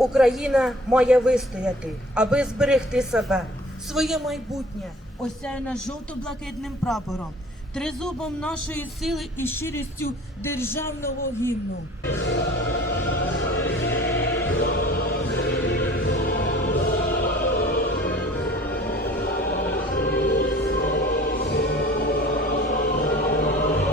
Україна має вистояти, аби зберегти себе, своє майбутнє, осяяне жовто-блакитним прапором, тризубом нашої сили і щирістю державного гімну.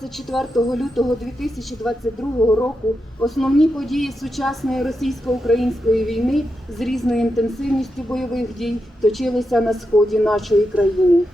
24 лютого 2022 року основні події сучасної російсько-української війни з різною інтенсивністю бойових дій точилися на сході нашої країни.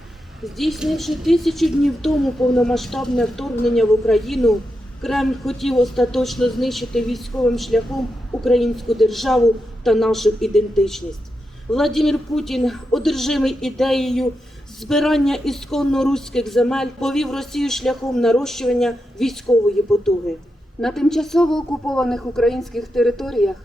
Здійснивши тисячу днів тому повномасштабне вторгнення в Україну, Кремль хотів остаточно знищити військовим шляхом українську державу та нашу ідентичність. Владимир Путін, одержимий ідеєю збирання ісконно руських земель, повів Росію шляхом нарощування військової потуги. На тимчасово окупованих українських територіях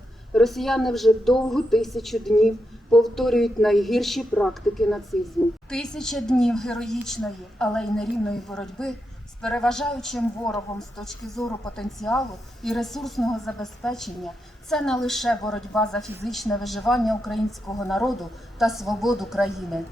росіяни вже довгу тисячу днів повторюють найгірші практики нацизму. Тисяча днів героїчної, але й нерівної боротьби з переважаючим ворогом з точки зору потенціалу і ресурсного забезпечення це не лише боротьба за фізичне виживання українського народу та свободу країни.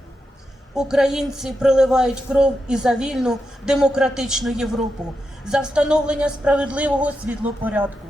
Українці проливають кров і за вільну демократичну Європу, за встановлення справедливого світлопорядку.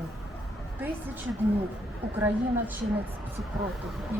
Тисячу днів Україна чинить супротив і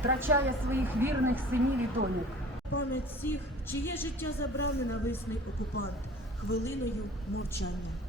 втрачає своїх вірних синів і доньок. Пам'ять всіх, чиє життя забрав ненависний окупант, хвилиною мовчання.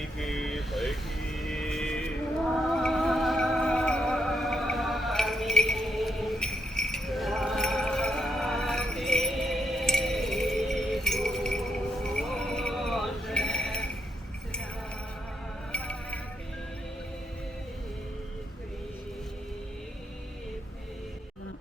І навіки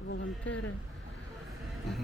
волонтери.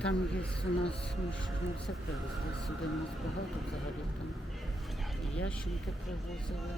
Там є у нас, ми ж ну, все привезли сюди, у нас багато взагалі там. І Ященки привозили.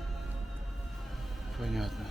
Понятно.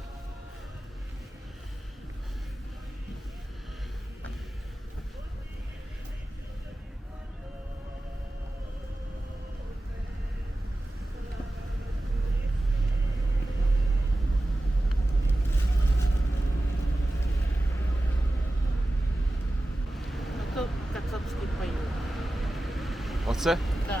Оце? Так.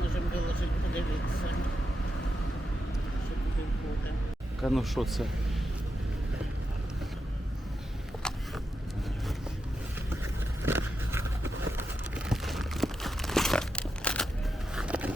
Можемо виложити, подивитися. Що туди входить. Ка ну що це?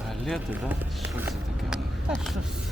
Галети, да? Що це таке? Та щось.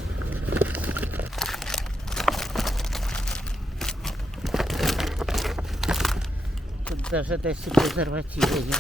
Тут навіть десь і презервативи є.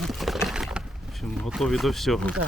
Общем, готові до всього. Тут.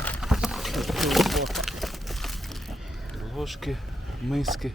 Ложки, миски.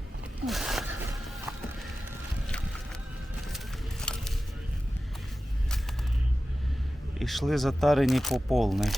Ішли затарені по повній.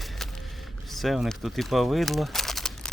Все в них тут і повидло,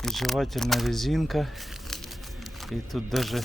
і жевательна резинка. І тут даже,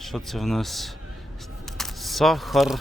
що це в нас? Сахар,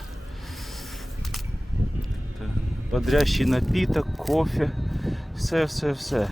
бодрящий напіток, кофе. Все, все, все.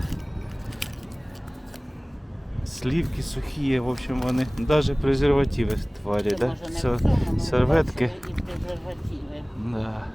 Сливки сухі, в общем, вони навіть презервативи тварі, да? Це серветки. Да.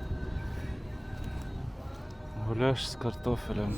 Гуляш з картофелем.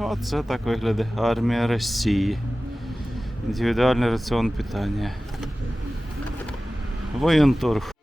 Оце так виглядає армія Росії. Індивідуальний раціон питання. Воєнторг.